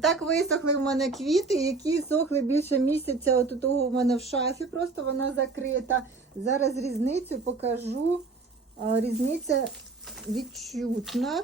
Так висохли в мене квіти, які сохли більше місяця. От того в мене в шафі, просто вона закрита. Зараз різницю покажу. Різниця відчутна.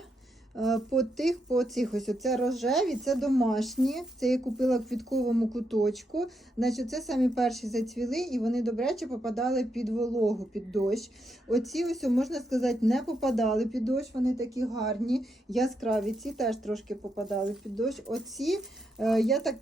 Е, По тих, по цих ось оце рожеві, це домашні. Це я купила в квітковому куточку. Значить, це самі перші зацвіли, і вони добряче попадали під вологу, під дощ. Оці ось, можна сказати, не попадали під дощ, вони такі гарні, яскраві. Ці теж трошки попадали під дощ. Оці, е, я так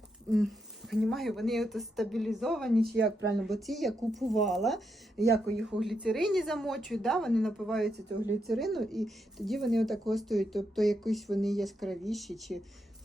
розумію, вони стабілізовані, чи як правильно, бо ці я купувала. Як їх у гліцерині замочують, да, вони напиваються цього гліцерину, і тоді вони отако стоять. Тобто якось вони яскравіші, чи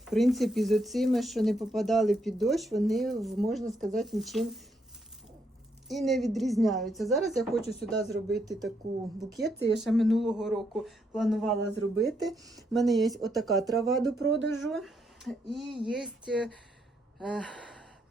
в принципі з оцими, що не попадали під дощ, вони, можна сказати, нічим і не відрізняються. Зараз я хочу сюди зробити таку букет. Це я ще минулого року планувала зробити. У мене є отака трава до продажу. І є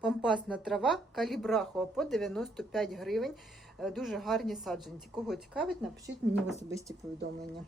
пампасна трава калібрахова по 95 гривень. Е, Дуже гарні саджанці. Кого цікавить, напишіть мені в особисті повідомлення.